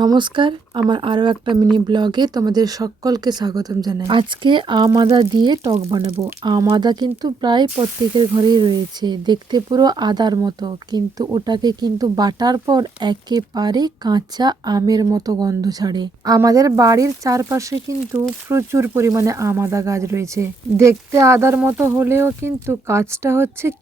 নমস্কার, আমার আরও একটা মিনি ব্লগে তোমাদের সকলকে স্বাগতম জানাই। আজকে আম আদা দিয়ে টক বানাবো। আম আদা কিন্তু প্রায় প্রত্যেকের ঘরেই রয়েছে, দেখতে পুরো আদার মতো, কিন্তু ওটাকে কিন্তু বাটার পর একেবারে কাঁচা আমের মতো গন্ধ ছাড়ে। আমাদের বাড়ির চারপাশে কিন্তু প্রচুর পরিমাণে আম আদা গাছ রয়েছে। দেখতে আদার মতো হলেও কিন্তু গাছটা হচ্ছে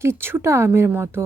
কিছুটা আমের মতো।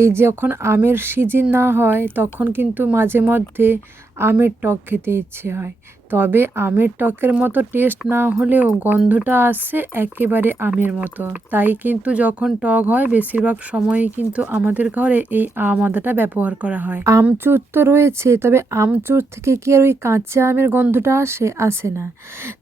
এই যখন আমের সিজন না হয়, তখন কিন্তু মাঝে মধ্যে আমের টক খেতে ইচ্ছে হয়। তবে আমের টকের মতো টেস্ট না হলেও গন্ধটা আসছে একেবারে আমের মতো। তাই কিন্তু যখন টক হয়, বেশিরভাগ সময়ই কিন্তু আমাদের ঘরে এই আম আদাটা ব্যবহার করা হয়। আমচুর তো রয়েছে, তবে আমচুর থেকে কি আর ওই কাঁচা আমের গন্ধটা আসে? আসে না।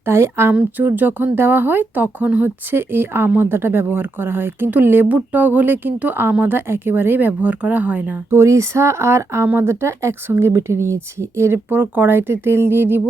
তাই আমচুর যখন দেওয়া হয়, তখন হচ্ছে এই আম আদাটা ব্যবহার করা হয়। কিন্তু লেবুর টক হলে কিন্তু আম আদা একেবারেই ব্যবহার করা হয় না। সরিষা আর আম আদাটা একসঙ্গে বেটে নিয়েছি। এরপর কড়াইতে তেল দিয়ে দিব।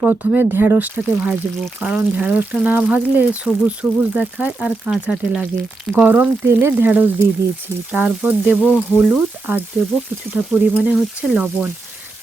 প্রথমে ঢেঁড়সটাকে ভাজবো, কারণ ঢেঁড়সটা না ভাজলে সবুজ সবুজ দেখায় আর কাঁচাটে লাগে। গরম তেলে ঢেঁড়স দিয়ে দিয়েছি। তারপর দেব হলুদ আর দেব কিছুটা পরিমাণে হচ্ছে লবণ।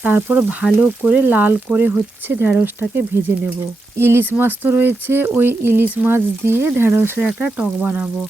তারপর ভালো করে লাল করে হচ্ছে ঢেঁড়সটাকে ভেজে নেব। ইলিশ মাছ তো রয়েছে, ওই ইলিশ মাছ দিয়ে ঢেঁড়সের একটা টক বানাবো।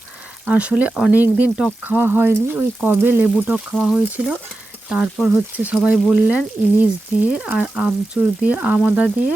আসলে অনেক দিন টক খাওয়া হয়নি, ওই কবে লেবু টক খাওয়া হয়েছিল তারপর হচ্ছে সবাই বললেন, ইলিশ দিয়ে আর আমচুর দিয়ে আম আদা দিয়ে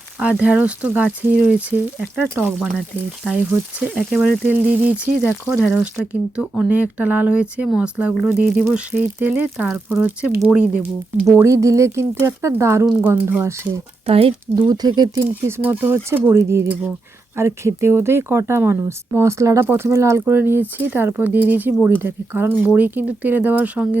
আর ঢ্যাঁড়স তো গাছেই রয়েছে, একটা টক বানাতে। তাই হচ্ছে একেবারে তেল দিয়ে দিয়েছি। দেখো ঢ্যাঁড়সটা কিন্তু অনেকটা লাল হয়েছে, মশলাগুলো দিয়ে দিব সেই তেলে, তারপর হচ্ছে বড়ি দেব। বড়ি দিলে কিন্তু একটা দারুণ গন্ধ আসে। তাই দু থেকে তিন পিস মতো হচ্ছে বড়ি দিয়ে দেবো। আর খেতেও তো কটা মানুষ? মশলাটা প্রথমে লাল করে নিয়েছি, তারপর দিয়ে দিয়েছি বড়িটাকে। কারণ বড়ি কিন্তু তেলে দেওয়ার সঙ্গে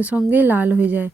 সঙ্গেই লাল হয়ে যায়।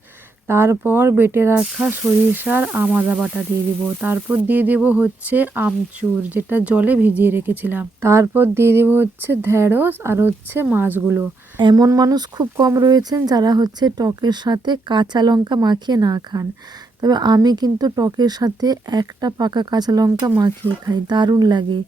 তারপর বেটে রাখা সরিষার আমাদা বাটা দিয়ে দিব। তারপর দিয়ে দেব হচ্ছে আমচুর, যেটা জলে ভিজিয়ে রেখেছিলাম। তারপর দিয়ে দেব হচ্ছে ঢেঁড়স আর হচ্ছে মাছগুলো। এমন মানুষ খুব কম রয়েছেন যারা হচ্ছে টকের সাথে কাঁচা লঙ্কা মাখিয়ে না খান। তবে আমি কিন্তু টকের সাথে একটা পাকা কাঁচা লঙ্কা মাখিয়ে খাই, দারুণ লাগে।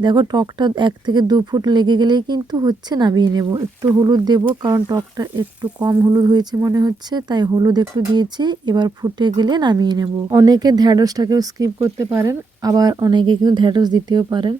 দেখো টকটা এক থেকে দু ফুট লেগে গেলেই কিন্তু হচ্ছে নামিয়ে নেব। একটু হলুদ দেব কারণ টকটা একটু কম হলুদ হয়েছে মনে হচ্ছে, তাই হলুদ একটু দিয়েছি, এবার ফুটে গেলে নামিয়ে নেব। অনেকে ঢ্যাঁড়সটাকেও স্কিপ করতে পারেন, আবার অনেকে কিন্তু ঢ্যাঁড়স দিতেও পারেন।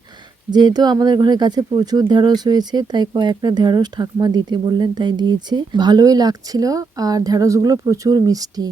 যেহেতু আমাদের ঘরের কাছে প্রচুর ঢ্যাঁড়স হয়েছে, তাই কয়েকটা ঢ্যাঁড়স ঠাকমা দিতে বললেন, তাই দিয়েছি। ভালোই লাগছিল আর ঢ্যাঁড়সগুলো প্রচুর মিষ্টি।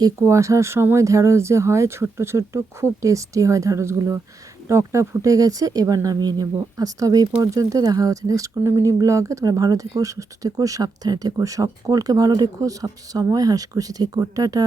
এই কুয়াশার সময় ঢ্যাঁড়স যে হয়, ছোট্ট ছোট্ট খুব টেস্টি হয় ঢ্যাঁড়সগুলো। টকটা ফুটে গেছে, এবার নামিয়ে নেব। আজ তবে এই পর্যন্ত, দেখা হচ্ছে নেক্সট কোনো মিনি ব্লগে তোমরা ভালো থেকো, সুস্থ থেকো, সাবধানে থেকো। সকলকে ভালো রেখো, সব সময় হাসি খুশি থেকো। টাটা!